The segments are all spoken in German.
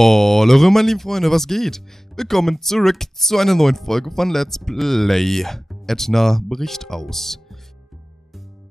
Hallo meine lieben Freunde, was geht? Willkommen zurück zu einer neuen Folge von Let's Play. Edna bricht aus.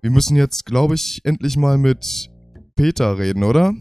Wir müssen jetzt, glaube ich, endlich mal mit Peter reden, oder?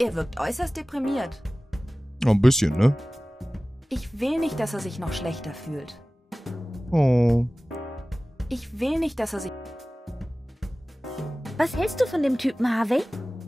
Er wirkt äußerst deprimiert. Ein bisschen, ne? Ich will nicht, dass er sich noch schlechter fühlt. Oh. Ich will nicht, dass er sich... Was hältst du von dem Typen, Harvey?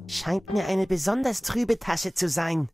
Scheint mir eine besonders trübe Tasche zu sein.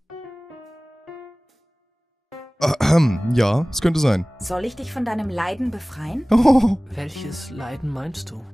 Ahem, ja, es könnte sein. Soll ich dich von deinem Leiden befreien? Oh, Welches Leiden meinst du?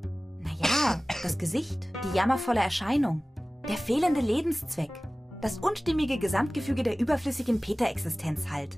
Naja, das Gesicht, die jammervolle Erscheinung, der fehlende Lebenszweck, das unstimmige Gesamtgefüge der überflüssigen Peter-Existenz halt.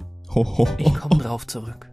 Ich komme drauf zurück.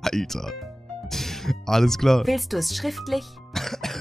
Alter. Alles klar. Willst du es schriftlich?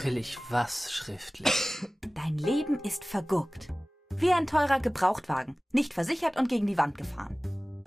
Will ich was schriftlich? Dein Leben ist vergurkt. Wie ein teurer Gebrauchtwagen, nicht versichert und gegen die Wand gefahren.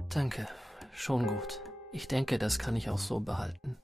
Danke, schon gut. Ich denke, das kann ich auch so behalten.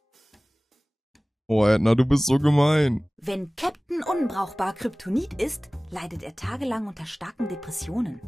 Oh, Edna, du bist so gemein. Wenn Captain unbrauchbar Kryptonit ist, leidet er tagelang unter starken Depressionen.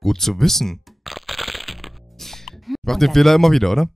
Gut zu wissen. Ich mach den Fehler immer wieder, oder?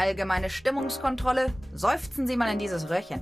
Allgemeine Stimmungskontrolle. Seufzen Sie mal in dieses Röhrchen.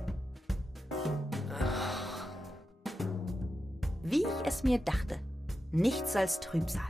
Wie ich es mir dachte. Nichts als Trübsal.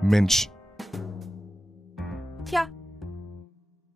Mensch. Tja.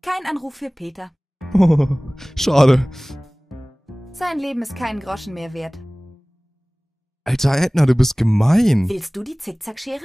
Kein Anruf für Peter. Schade. Sein Leben ist keinen Groschen mehr wert. Alter Edna, du bist gemein. Willst du die Zickzackschere?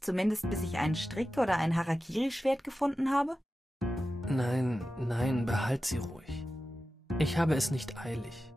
Zumindest bis ich einen Strick oder ein Harakiri-Schwert gefunden habe? Nein, nein, behalt sie ruhig. Ich habe es nicht eilig.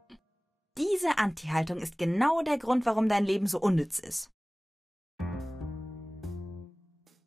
Diese Anti-Haltung ist genau der Grund, warum dein Leben so unnütz ist.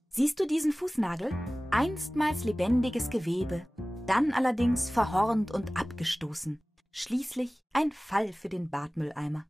Siehst du diesen Fußnagel? Einstmals lebendiges Gewebe, dann allerdings verhornt und abgestoßen. Schließlich ein Fall für den Badmülleimer.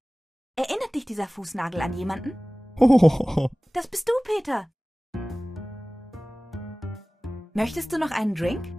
Erinnert dich dieser Fußnagel an jemanden? Das bist du, Peter. Möchtest du noch einen Drink?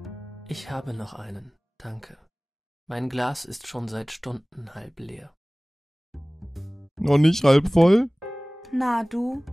Ich habe noch einen, danke. Mein Glas ist schon seit Stunden halb leer. Noch nicht halb voll? Na du.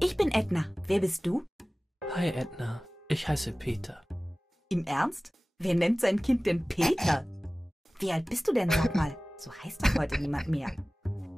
Ich bin Edna. Wer bist du? Hi Edna, ich heiße Peter. Im Ernst? Wer nennt sein Kind denn Peter? Wie alt bist du denn, sag mal? So heißt doch heute niemand mehr.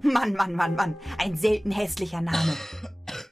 Mann, Mann, Mann, Mann. Ein selten hässlicher Name.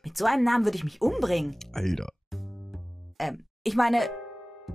Mit so einem Namen würde ich mich umbringen. Alter. Ähm, ich meine,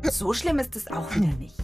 so schlimm ist es auch wieder nicht.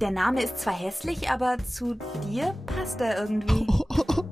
Der Name ist zwar hässlich, aber zu dir passt er irgendwie.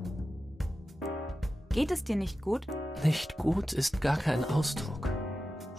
Geht es dir nicht gut? Nicht gut ist gar kein Ausdruck.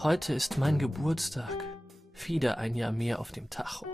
Heute ist mein Geburtstag. Wieder ein Jahr mehr auf dem Tacho.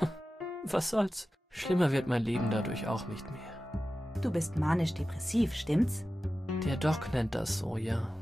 Was soll's? Schlimmer wird mein Leben dadurch auch nicht mehr. Du bist manisch-depressiv, stimmt's? Der Doc nennt das so, ja.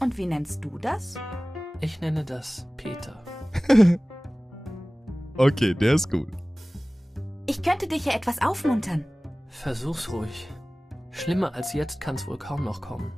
Und wie nennst du das? Ich nenne das Peter. Okay, der ist gut. Ich könnte dich ja etwas aufmuntern. Versuch's ruhig. Schlimmer als jetzt kann's wohl kaum noch kommen.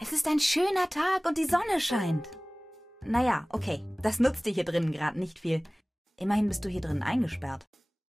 Es ist ein schöner Tag und die Sonne scheint. Naja, okay, das nutzt dir hier drinnen gerade nicht viel. Immerhin bist du hier drinnen eingesperrt.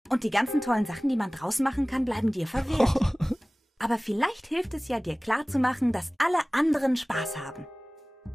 Und die ganzen tollen Sachen, die man draußen machen kann, bleiben dir verwehrt. Aber vielleicht hilft es ja, dir klarzumachen, dass alle anderen Spaß haben.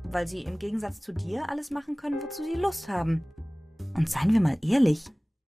Weil sie im Gegensatz zu dir alles machen können, wozu sie Lust haben. Und seien wir mal ehrlich,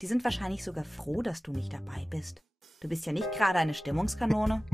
die sind wahrscheinlich sogar froh, dass du nicht dabei bist. Du bist ja nicht gerade eine Stimmungskanone.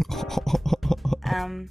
Ähm,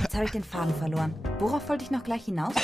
jetzt habe ich den Faden verloren. Worauf wollte ich noch gleich hinaus?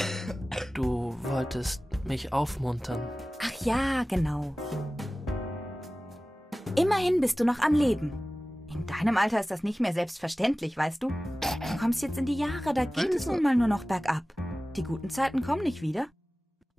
Du wolltest mich aufmuntern. Ach ja, genau. Immerhin bist du noch am Leben. In deinem Alter ist das nicht mehr selbstverständlich, weißt du? Du kommst jetzt in die Jahre, da geht es nun mal nur noch bergab. Die guten Zeiten kommen nicht wieder.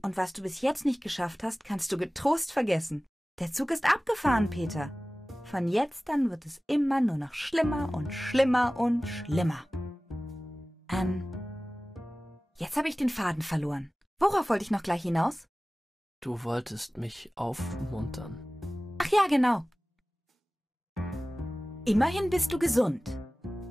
Und was du bis jetzt nicht geschafft hast, kannst du getrost vergessen. Der Zug ist abgefahren, Peter. Von jetzt an wird es immer nur noch schlimmer und schlimmer und schlimmer. Ähm, jetzt habe ich den Faden verloren. Worauf wollte ich noch gleich hinaus? Du wolltest mich aufmuntern. Ach ja, genau. Immerhin bist du gesund.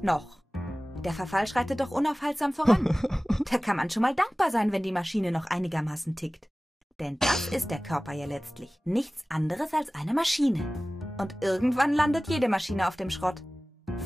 Noch. Der Verfall schreitet doch unaufhaltsam voran. Da kann man schon mal dankbar sein, wenn die Maschine noch einigermaßen tickt. Denn das ist der Körper ja letztlich. Nichts anderes als eine Maschine. Und irgendwann landet jede Maschine auf dem Schrott.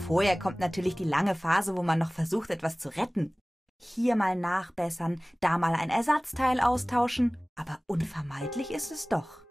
Vorher kommt natürlich die lange Phase, wo man noch versucht, etwas zu retten. Hier mal nachbessern, da mal ein Ersatzteil austauschen. Aber unvermeidlich ist es doch.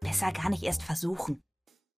Besser gar nicht erst versuchen.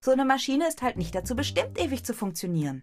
So eine Maschine ist halt nicht dazu bestimmt, ewig zu funktionieren.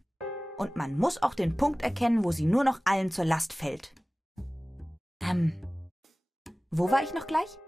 Und man muss auch den Punkt erkennen, wo sie nur noch allen zur Last fällt. Ähm, wo war ich noch gleich?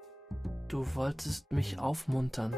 Du wolltest mich aufmuntern.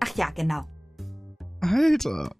Ach ja, genau. Alter.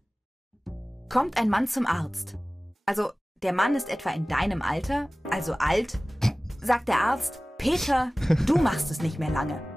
Kommt ein Mann zum Arzt. Also, der Mann ist etwa in deinem Alter, also alt. Sagt der Arzt, Peter, du machst es nicht mehr lange.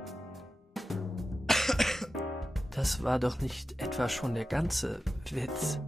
Das war doch nicht etwa schon der ganze Witz.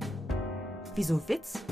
Wieso Witz?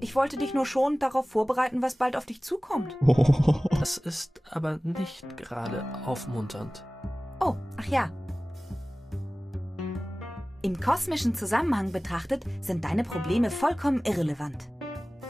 Ich wollte dich nur schon darauf vorbereiten, was bald auf dich zukommt. Das ist aber nicht gerade aufmunternd. Oh, ach ja. Im kosmischen Zusammenhang betrachtet sind deine Probleme vollkommen irrelevant.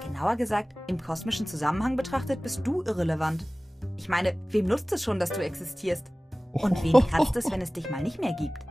Genauer gesagt, im kosmischen Zusammenhang betrachtet bist du irrelevant. Ich meine, wem nutzt es schon, dass du existierst? Und wen kratzt es, wenn es dich mal nicht mehr gibt?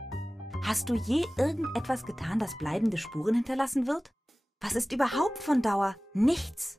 Hast du je irgendetwas getan, das bleibende Spuren hinterlassen wird? Was ist überhaupt von Dauer? Nichts.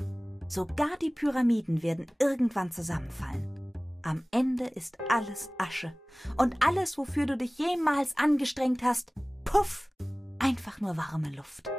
Sogar die Pyramiden werden irgendwann zusammenfallen. Am Ende ist alles Asche. Und alles, wofür du dich jemals angestrengt hast, puff, einfach nur warme Luft.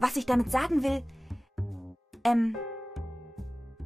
Was ich damit sagen will, ähm,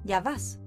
ja was?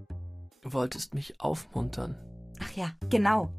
Du wolltest mich aufmuntern. Ach ja, genau.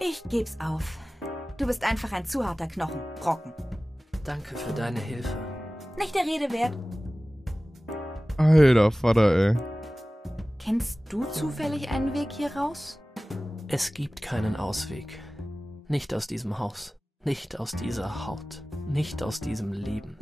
Ich geb's auf. Du bist einfach ein zu harter Knochen, Brocken. Danke für deine Hilfe. Nicht der Rede wert. Alter Vater, ey. Kennst du zufällig einen Weg hier raus? Es gibt keinen Ausweg. Nicht aus diesem Haus. Nicht aus dieser Haut. Nicht aus diesem Leben.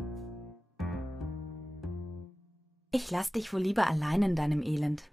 Ich lass dich wohl lieber allein in deinem Elend.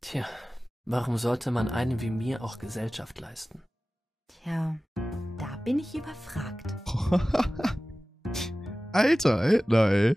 Tja, warum sollte man einem wie mir auch Gesellschaft leisten? Tja, bin ich überfragt. Alter, Alter, ey.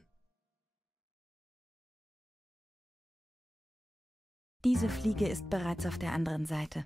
Diese Fliege ist bereits auf der anderen Seite.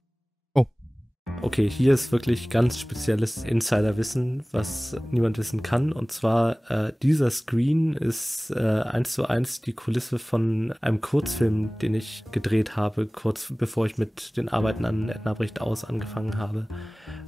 Okay, hier ist wirklich ganz spezielles Insiderwissen, was niemand wissen kann. Und zwar, äh, dieser Screen ist äh, eins zu eins die Kulisse von einem Kurzfilm, den ich gedreht habe, kurz bevor ich mit den Arbeiten an Edna Bricht aus angefangen habe.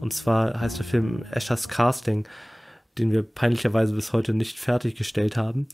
Und zwar heißt der Film Eschers Casting, den wir peinlicherweise bis heute nicht fertiggestellt haben.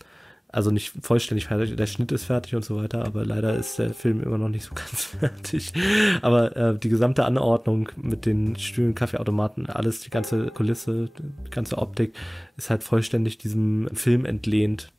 Also nicht vollständig fertig, der Schnitt ist fertig und so weiter, aber leider ist der Film immer noch nicht so ganz fertig. Aber äh, die gesamte Anordnung mit den Stühlen, Kaffeeautomaten, alles, die ganze Kulisse, die ganze Optik ist halt vollständig diesem Film entlehnt.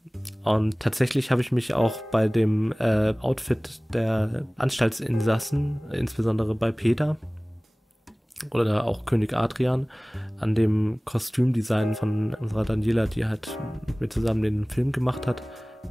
Und tatsächlich habe ich mich auch bei dem äh, Outfit der Anstaltsinsassen, insbesondere bei Peter, oder auch König Adrian an dem Kostümdesign von unserer Daniela, die halt mit mir zusammen den Film gemacht hat,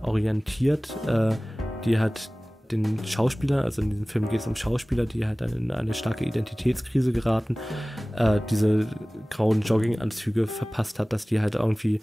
orientiert. Äh, die hat den Schauspieler, also in diesem Film geht es um Schauspieler, die halt in eine starke Identitätskrise geraten, äh, diese grauen Jogginganzüge verpasst hat, dass die halt irgendwie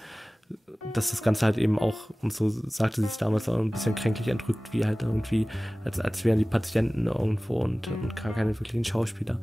dass das Ganze halt eben auch, und so sagte sie es damals auch ein bisschen kränklich entrückt, wie halt irgendwie, als, als wären die Patienten irgendwo und, und gar keine wirklichen Schauspieler.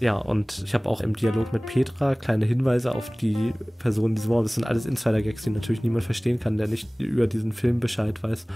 Ja, und ich habe auch im Dialog mit Petra kleine Hinweise auf die Personen, die so, das sind alles Insider-Gags, die natürlich niemand verstehen kann, der nicht über diesen Film Bescheid weiß.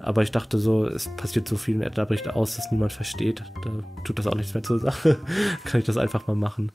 Aber ich dachte so, es passiert so viel in Edda bricht aus, dass niemand versteht. Da tut das auch nichts mehr zur Sache. kann ich das einfach mal machen.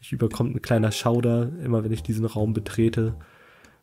Ich überkommt ein kleiner Schauder, immer wenn ich diesen Raum betrete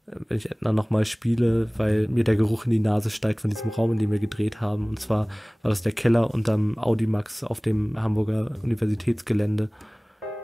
wenn ich Edna nochmal spiele, weil mir der Geruch in die Nase steigt von diesem Raum, in dem wir gedreht haben. Und zwar war das der Keller unterm Audimax auf dem Hamburger Universitätsgelände.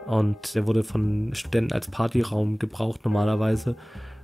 Und der wurde von Studenten als Partyraum gebraucht normalerweise.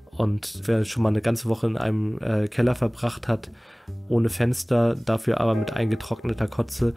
Und wer schon mal eine ganze Woche in einem äh, Keller verbracht hat, ohne Fenster, dafür aber mit eingetrockneter Kotze,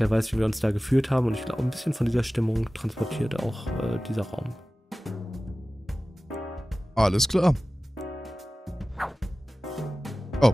der weiß, wie wir uns da gefühlt haben. Und ich glaube, ein bisschen von dieser Stimmung transportiert auch äh, dieser Raum. Alles klar. Oh,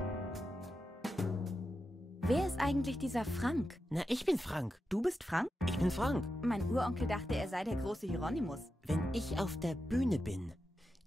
Wer ist eigentlich dieser Frank? Na, ich bin Frank. Du bist Frank? Ich bin Frank. Mein Uronkel dachte, er sei der große Hieronymus. Wenn ich auf der Bühne bin,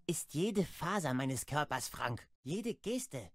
ist jede Faser meines Körpers Frank. Jede Geste,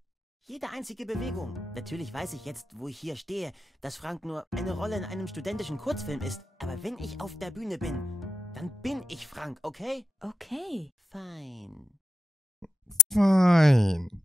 Jede einzige Bewegung. Natürlich weiß ich jetzt, wo ich hier stehe, dass Frank nur eine Rolle in einem studentischen Kurzfilm ist. Aber wenn ich auf der Bühne bin, dann bin ich Frank, okay? Okay. Fein. Fein.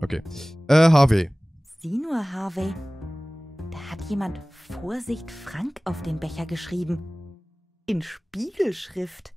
Okay. Äh, Harvey. Sieh nur, Harvey. Da hat jemand Vorsicht Frank auf den Becher geschrieben. In Spiegelschrift.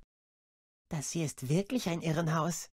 Das hier ist wirklich ein Irrenhaus.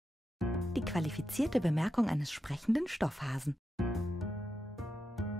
Die qualifizierte Bemerkung eines sprechenden Stoffhasen.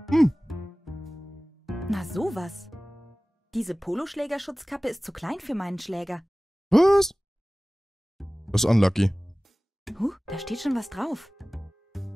Hm. Na sowas. Diese Poloschlägerschutzkappe ist zu klein für meinen Schläger. Was? Das ist unlucky. Huh, da steht schon was drauf.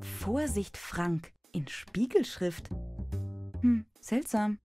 Vorsicht, Frank. In Spiegelschrift. Hm, seltsam.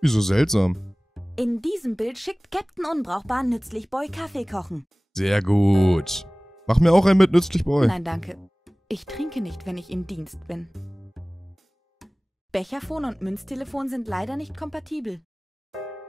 Wieso seltsam? In diesem Bild schickt Captain Unbrauchbar nützlich Boy Kaffee kochen. Sehr gut. Mach mir auch ein mit nützlich Boy. Nein, danke. Ich trinke nicht, wenn ich im Dienst bin. Becherphon und Münztelefon sind leider nicht kompatibel.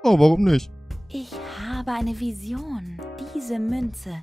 Oh, warum nicht? Ich habe eine Vision. Diese Münze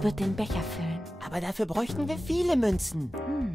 wird den Becher füllen. Aber dafür bräuchten wir viele Münzen. Hm.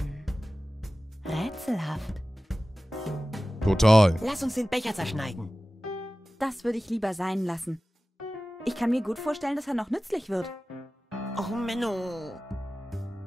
Rätselhaft. Total. Lass uns den Becher zerschneiden. Das würde ich lieber sein lassen. Ich kann mir gut vorstellen, dass er noch nützlich wird. Oh, Menno.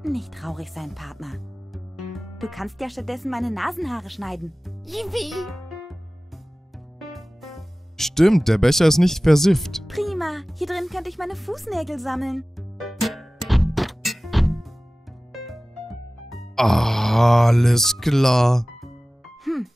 Nicht traurig sein, Partner. Du kannst ja stattdessen meine Nasenhaare schneiden. Yippie. Stimmt, der Becher ist nicht versifft. Prima. Hier drin könnte ich meine Fußnägel sammeln. Alles klar. Hm.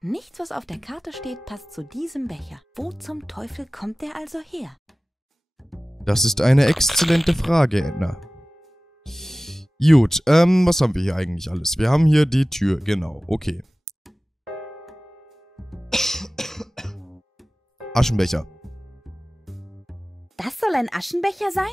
Nichts, was auf der Karte steht, passt zu diesem Becher. Wo zum Teufel kommt der also her? Das ist eine exzellente Frage, Edna. Gut, ähm, was haben wir hier eigentlich alles? Wir haben hier die Tür, genau, okay. Aschenbecher. Das soll ein Aschenbecher sein?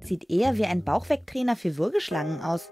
Sieht eher wie ein Bauchwegtrainer für Würgeschlangen aus.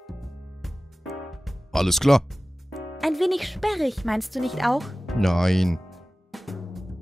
Alles klar. Ein wenig sperrig, meinst du nicht auch? Nein.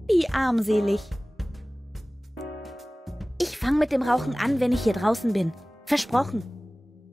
Wie armselig. Ich fange mit dem Rauchen an, wenn ich hier draußen bin. Versprochen.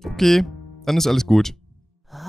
Okay, dann ist alles gut.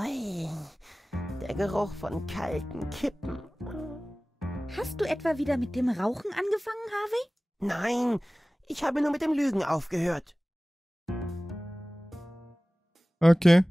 Ui, der Geruch von kalten Kippen. Hast du etwa wieder mit dem Rauchen angefangen, Harvey? Nein, ich habe nur mit dem Lügen aufgehört. Okay.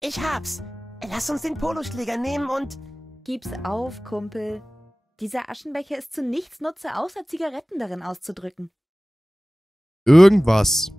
Ich hab's. Lass uns den Poloschläger nehmen und... Gib's auf, Kumpel. Dieser Aschenbecher ist zu nichts Nutze, außer Zigaretten darin auszudrücken. Irgendwas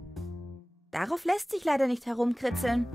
Darauf lässt sich leider nicht herumkritzeln.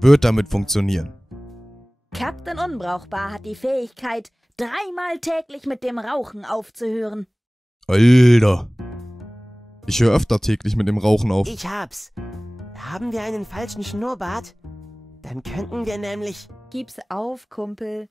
wird damit funktionieren. Captain Unbrauchbar hat die Fähigkeit, dreimal täglich mit dem Rauchen aufzuhören. Alter. Ich höre öfter täglich mit dem Rauchen auf. Ich hab's. Haben wir einen falschen Schnurrbart? Dann könnten wir nämlich... Gib's auf, Kumpel.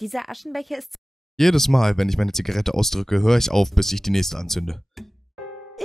Dieser Aschenbecher ist Jedes Mal, wenn ich meine Zigarette ausdrücke, höre ich auf, bis ich die nächste anzünde.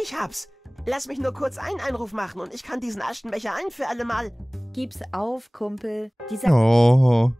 Ich hab's. Lass mich nur kurz einen Einruf machen und ich kann diesen Aschenbecher ein für alle Mal... Gib's auf, Kumpel. Dieser Oh.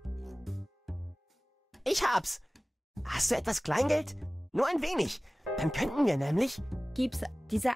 Ich hab's. Hast du etwas Kleingeld? Nur ein wenig. Dann könnten wir nämlich... Gib's dieser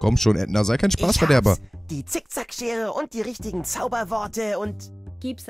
Komm schon, Edna, sei kein ich Spaßverderber. hab's. Die Zickzackschere und die richtigen Zauberworte und... Gib's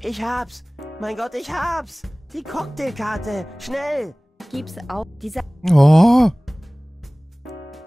Ich hab's. Mein Gott, ich hab's. Die Cocktailkarte. Schnell. Gib's auf. Dieser Oh.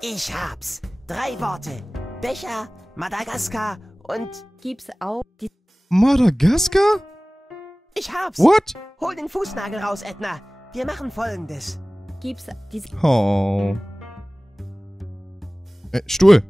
Ich hab's. Drei Worte. Becher, Madagaskar und... Gib's auf. Die Madagaskar? Ich hab's. What? Hol den Fußnagel raus, Edna. Wir machen folgendes. Gib's diese Oh. Äh, Stuhl.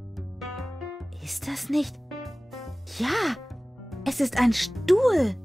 Ist das nicht? Ja. Es ist ein Stuhl.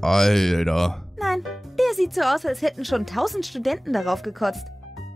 Alter. Nein, der sieht so aus, als hätten schon tausend Studenten darauf gekotzt.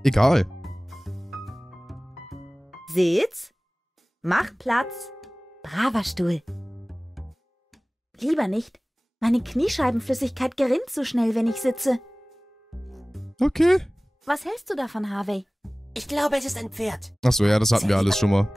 Egal. Sitz. Mach Platz. Braver Stuhl. Lieber nicht. Meine Kniescheibenflüssigkeit gerinnt so schnell, wenn ich sitze. Okay. Was hältst du davon, Harvey? Ich glaube, es ist ein Pferd. Achso, ja, das hatten wir alles schon mal.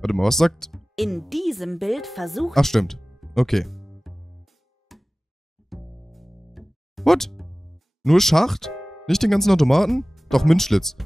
Warte mal, was sagt? In diesem Bild versucht Ach, stimmt. Okay. What? Nur Schacht? Nicht den ganzen Automaten? Doch, Münzschlitz.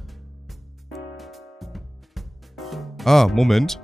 Ah, Moment.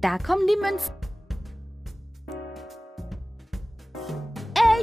Da kommen die Münzen.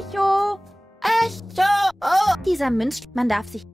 Echo! Echo! Oh! Dieser Münz, man darf sich.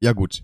Ja gut.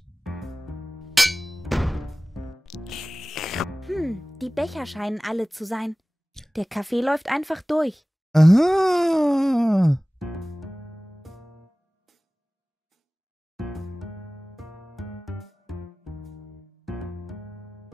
Hm, die Becher scheinen alle zu sein. Der Kaffee läuft einfach durch. Ah.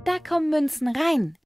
Da kommen Münzen rein.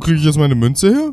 Wo kriege ich jetzt meine Münze her?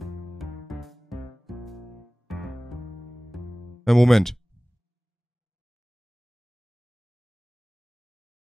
Äh, Moment.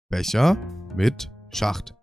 Becher mit Schacht.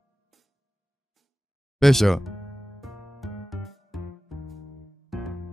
Becher.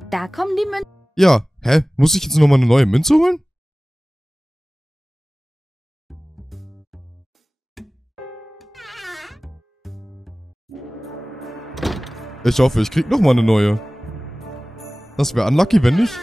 Da kommen die Münzen. Ja, hä? Muss ich jetzt nochmal eine neue Münze holen? Ich hoffe, ich krieg nochmal eine neue. Das wäre unlucky, wenn nicht.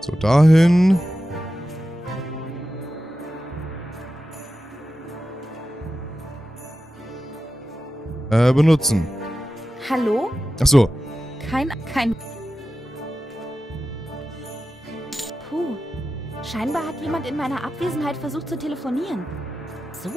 So, dahin. Äh, benutzen. Hallo? Ach so. Kein, kein. Scheinbar hat jemand in meiner Abwesenheit versucht zu telefonieren. So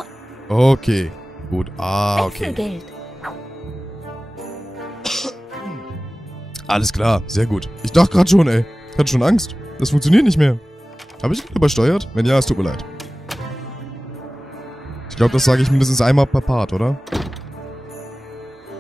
Okay. Gut. Ah, okay. Wechselgeld. Alles klar. Sehr gut. Ich dachte gerade schon, ey. Ich hatte schon Angst. Das funktioniert nicht mehr. Habe ich übersteuert? Wenn ja, es tut mir leid. Ich glaube, das sage ich mindestens einmal per Part, oder?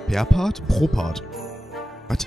Per Part? Pro Part. Was?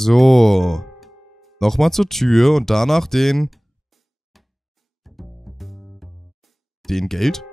So. Nochmal zur Tür und danach den... Den Geld?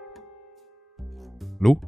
Hallo?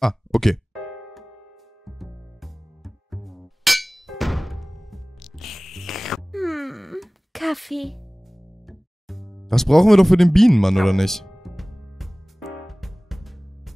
Ah, okay. Hm, Kaffee. Das brauchen wir doch für den Bienenmann, oder nicht?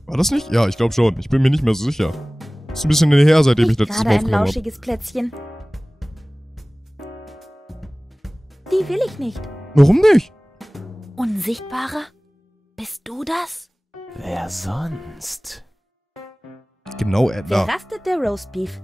War das nicht? Ja, ich glaube schon. Ich bin mir nicht mehr so sicher. Ist ein bisschen her, seitdem ich Nicht letztes gerade Mal ein aufgenommen habe. lauschiges Plätzchen. Die will ich nicht. Warum nicht? Unsichtbarer? Bist du das? Wer sonst? Genau, Wer Edna. rastet der Roastbeef?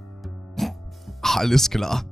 Alles klar.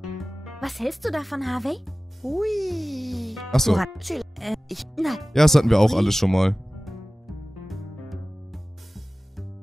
Was hältst du davon, Harvey? Hui. Achso. Äh, ich. Na, Ja, das hatten wir auch alles schon mal.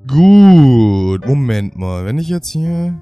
Gut. Moment mal. Wenn ich jetzt hier...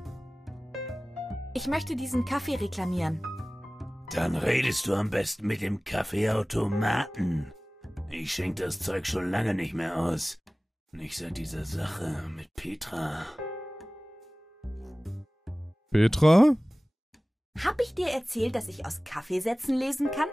Ich möchte diesen Kaffee reklamieren. Dann redest du am besten mit dem Kaffeeautomaten. Ich schenk das Zeug schon lange nicht mehr aus. Nicht seit dieser Sache mit Petra. Petra? Hab ich dir erzählt, dass ich aus Kaffeesätzen lesen kann?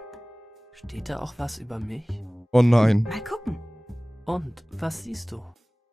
Steht da auch was über mich? Oh nein. Mal gucken. Und was siehst du?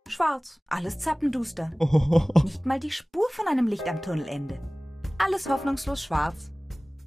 Schwarz. Alles zappenduster. Oh, Nicht mal die Spur von einem Licht am Tunnelende. Alles hoffnungslos schwarz.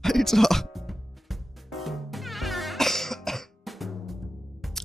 Alter.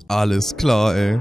Alles klar, ey.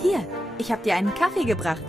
Hier, ich hab dir einen Kaffee gebracht.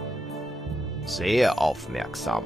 Sehr aufmerksam.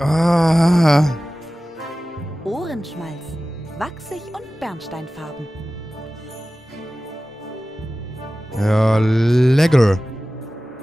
Ah. Ohrenschmalz. Wachsig und Bernsteinfarben. Ja, lecker.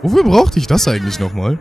Wofür brauchte ich das eigentlich nochmal?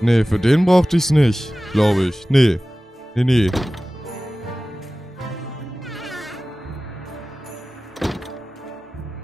Nee, für den brauchte ich's nicht, glaube ich. Nee. Nee, nee.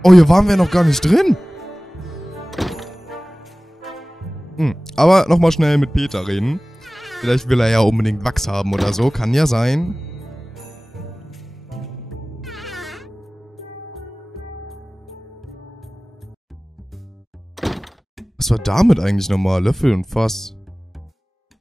Oh, hier waren wir noch gar nicht drin. Hm, aber nochmal schnell mit Peter reden. Vielleicht will er ja unbedingt Wachs haben oder so. Kann ja sein. Was war damit eigentlich nochmal? Löffel und Fass.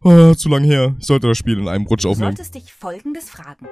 Ah, zu lang her. Ich sollte das Spiel in einem Rutsch Du aufnehmen. solltest dich Folgendes fragen.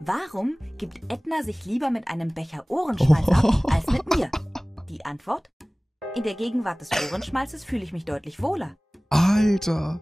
Warum gibt Edna sich lieber mit einem Becher Ohrenschmalz ab als mit mir? Die Antwort? In der Gegenwart des Ohrenschmalzes fühle ich mich deutlich wohler. Alter.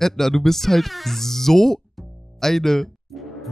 Edna, du bist halt so eine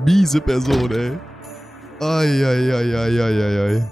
miese Person, ey. Eieieiei.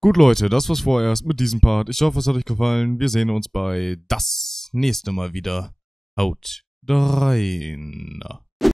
Gut, Leute, das war's vorerst mit diesem Part. Ich hoffe, es hat euch gefallen. Wir sehen uns bei das nächste Mal wieder. Haut rein.